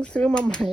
พิ่งซื้อมาใหม่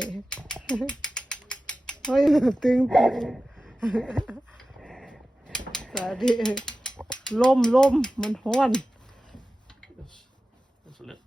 เฮ้ยตึงตึงสวัสดีล่มล่มมันห้อน Yes. Det är så lätt.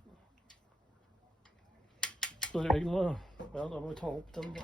Då är det iväg några. Ja, då får vi ta upp den. då.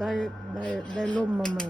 ได้ได้ได้ล่มมาใหม่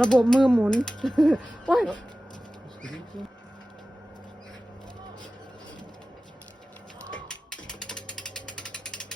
ระบบมือหมุน โอ้ย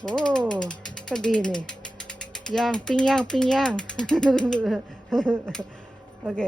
โอ้ก็ดีนี่ ย่างปิ้งย่างปิ้งย่าง โอเค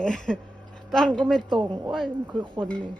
ตั้งก็ไม่ตรง โอ้ยมันคือคนนี่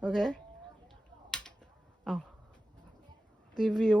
โอเค เอารีวิว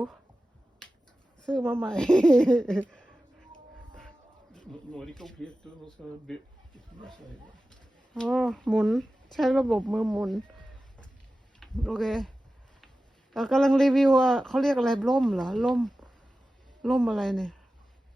ซื้อมาใหม่ Nå- Nå är det komplet. Då ska vi by- vad säger jag? อ๋อหมุนใช้ระบบมือหมุน โอเคเรากำลังรีวิวอะเขาเรียกอะไรล่มเหรอล่มล่มอะไรเนี่ย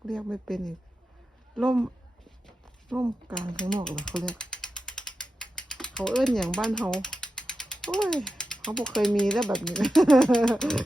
เรียกไม่เป็นอีกล่มล่มกลางข้างนอกเหรอเขาเรียก เขาเอื้นอย่างบ้านเฮาโอ้ยเขาบ่เคยมีได้แบบนี้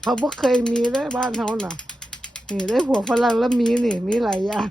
เขาบ่เคยมีได้บ้านเฮาน่ะ นี่ได้ผัวฝรั่งแล้วมีนี่ มีหลายอย่าง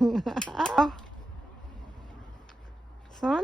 เอ้าสอน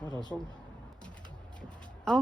Parasoll. เอา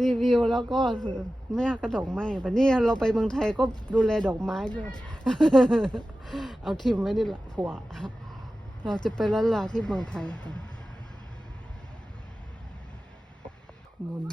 รีวิวแล้วก็ไม่อยากกระดอกไม้แบบนี้เราไปเมืองไทยก็ดูแลดอกไม้ด้วยเอาทิมไว้นี่แหละผัว เราจะไปละลาที่เมืองไทยกันหมุน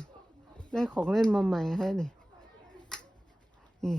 ได้ของเล่นมาใหม่ให้นี่นี่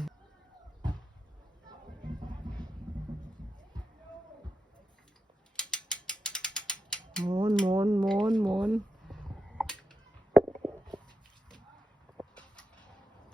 หมุนหมุนหมุนหมุน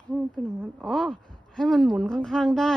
อ๋อเป็นอย่างนั้นอ๋อ ให้มันหมุนข้างๆได้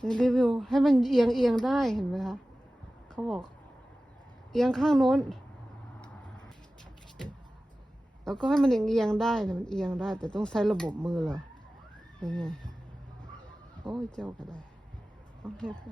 ในรีวิว ให้มันเอียงเอียงได้เห็นไหมคะ เขาบอก เอียงข้างโน้น แล้วก็ให้มันเอียงเอียงๆได้นะมันเอียงได้ แต่ต้องใช้ระบบมือเหรอยังไงโอ้ยเจ้าก็ได้เอาเฮ็ดสิ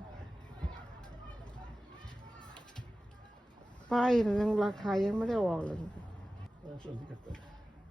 ป้ายมันยังราคายังไม่ได้ออกเลย Jag känner inte det.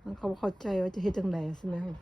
มันเขาเข้าใจว่าจะเฮ็ดจังไดใช่ไหมครับ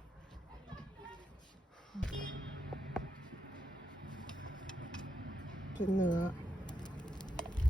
เป็นเนื้อ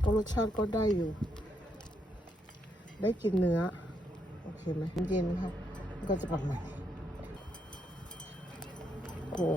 ก็รสชาติก็ได้อยู่ ได้กินเนื้อ โอเคไหมเย็นๆครับมันก็จะประมาณนี้โอ้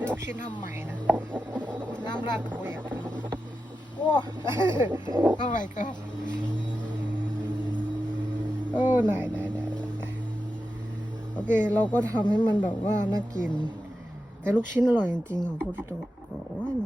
ลูกชิ้นทำใหม่นะ น้ำราดโอยอะโอ้โอ้ my god โอ้ ไหนไหนไหนโอเค เราก็ทำให้มันแบบว่าน่ากิน แต่ลูกชิ้นอร่อยจริงๆของพุทธโตโอ้ย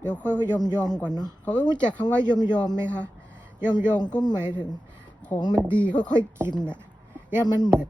เดี๋ยวค่อยยอมยอมก่อนเนาะเขารู้จักคำว่ายอมยอมไหมคะยอมยอมก็หมายถึง ของมันดีค่อยๆกินอะอย่ามันเหมือด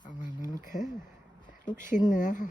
เอามานั้นโอเคลูกชิ้นเนื้อค่ะ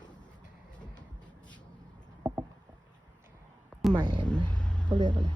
ใหม่เขาเรียกอะไร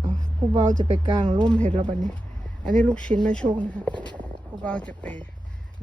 เอผู้เบาจะไปกลางร่มเห็ดแล้วบัดนี้ อันนี้ลูกชิ้นแม่โชคนะคะผู้เบาจะไป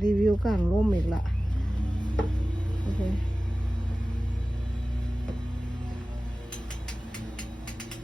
รีวิวกลางร่มอีกละโอเค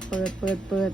เปิดเปิดเปิด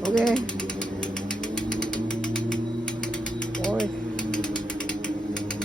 โอเค โอ้ย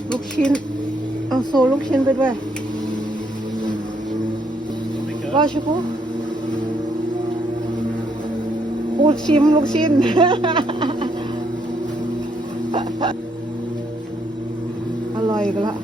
ลูกชิ้น เอาโซลูกชิ้นไปด้วย Vilka? รอชิคุปูดชิมลูกชิ้น อร่อยอีกันละ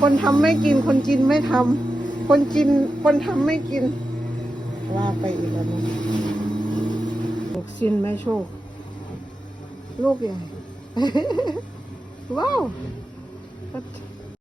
คนทำไม่กิน คนกินไม่ทำ คนกิน คนทำไม่กิน ว่าไปอีกแล้วนะลูกชิ้นแม่โชค ลูกใหญ่ ว้าว